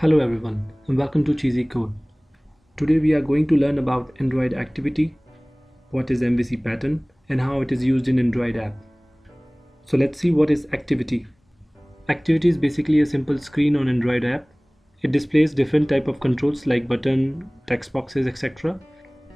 Hello everyone and welcome to Cheezy Code. Today we are going to learn about Android activity, what is MVC pattern and how it is used in Android app. So let's see what is activity. Activity is basically a simple screen on Android app. It displays different type of controls like button, text boxes etc.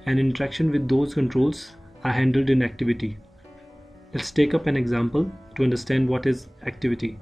and interaction with those controls are handled in activity. Let's take up an example to understand what is activity.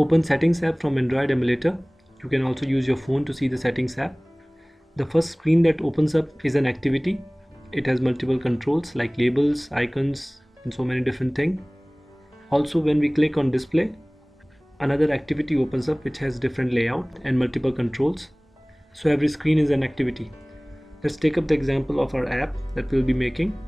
Open settings app from Android emulator. You can also use your phone to see the settings app. The first screen that opens up is an activity. It has multiple controls like labels, icons and so many different things. Also when we click on display, another activity opens up which has different layout and multiple controls. So every screen is an activity. Let's take up the example of our app that we'll be making.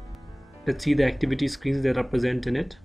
Let's see the activity screens that are present in it.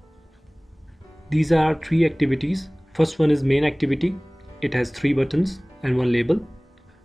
These are three activities First one is main activity. It has three buttons and one label.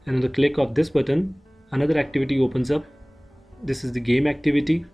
And on the click of this button, another activity opens up. This is the game activity.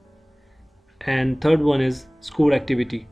And third one is score activity.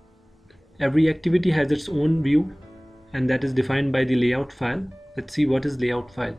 Every activity has its own view and that is defined by the layout file. Let's see what is layout file.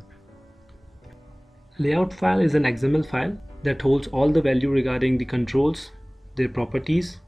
Layout file is an XML file that holds all the value regarding the controls, their properties.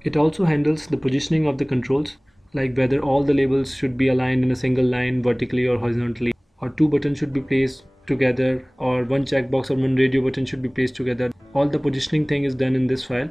It also handles the positioning of the controls like whether all the labels should be aligned in a single line vertically or horizontally or two buttons should be placed together or one checkbox or one radio button should be placed together. All the positioning thing is done in this file.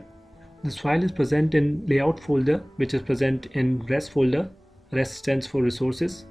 This file is present in layout folder which is present in res folder. Res stands for resources.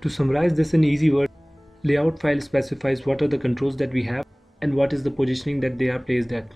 To summarize this in easy words layout file specifies what are the controls that we have and what is the positioning that they are placed at.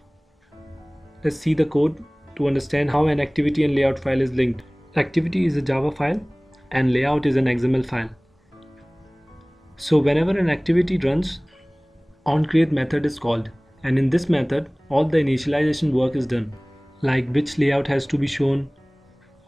Let's see the code to understand how an activity and layout file is linked Activity is a Java file and layout is an XML file. So whenever an activity runs, onCreate method is called and in this method all the initialization work is done like which layout has to be shown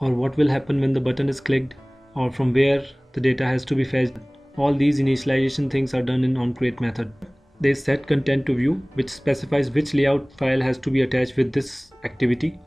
or what will happen when the button is clicked or from where the data has to be fetched. All these initialization things are done in onCreate method. They set content to view which specifies which layout file has to be attached with this activity.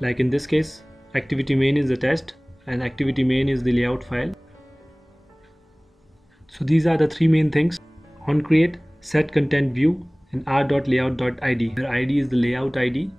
Like in this case activity main is the test and activity main is the layout file so these are the three main things onCreate set content view and r.layout.id the id is the layout id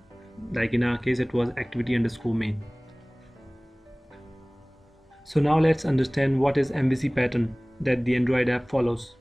like in our case it was activity underscore main so now let's understand what is MVC pattern that the Android app follows.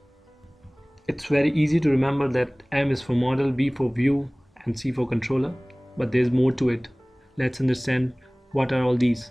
It's very easy to remember that M is for model, V for view and C for controller, but there's more to it. Let's understand what are all these?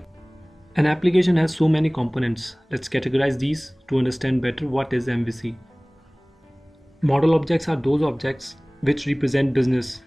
An application has so many components. Let's categorize these to understand better what is MVC. Model objects are those objects which represent business.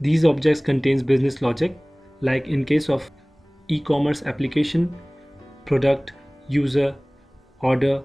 These objects contains business logic like in case of e-commerce application, product, user, order.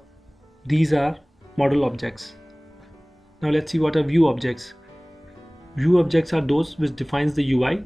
These are model objects. Now let's see what are view objects. View objects are those which defines the UI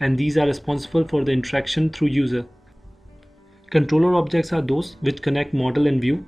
and these are responsible for the interaction through user. Controller objects are those which connect model and view.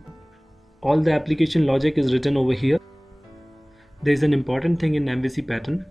All the application logic is written over here. There is an important thing in MVC pattern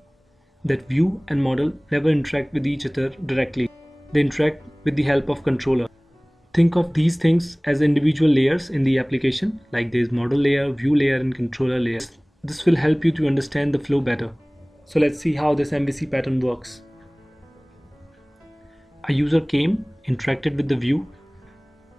that view and model never interact with each other directly. They interact with the help of controller. Think of these things as individual layers in the application like there is model layer, view layer and controller layer. This will help you to understand the flow better. So let's see how this MVC pattern works. A user came, interacted with the view,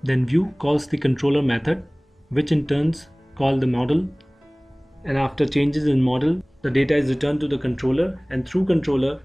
then view calls the controller method, which in turns call the model, and after changes in model, the data is returned to the controller, and through controller,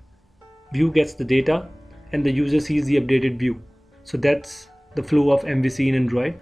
view gets the data, and the user sees the updated view. So that's the flow of MVC in Android.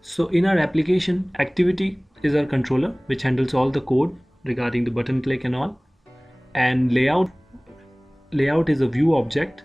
So in our application, activity is our controller, which handles all the code regarding the button click and all, and layout layout is a view object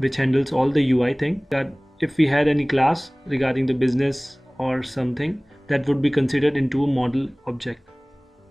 which handles all the UI thing that if we had any class regarding the business or something that would be considered into a model object.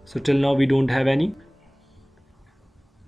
So till now we don't have any.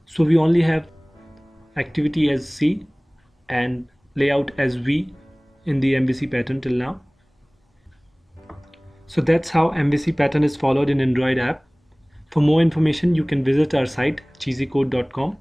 So we only have activity as C and layout as V in the MVC pattern till now. So that's how MVC pattern is followed in Android app. For more information you can visit our site cheezycode.com.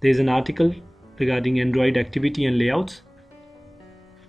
There is an article regarding Android activity and layouts.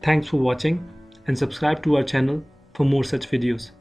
Thanks for watching and subscribe to our channel for more such videos.